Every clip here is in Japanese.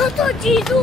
ただじろ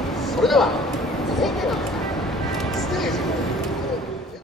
それでは続いての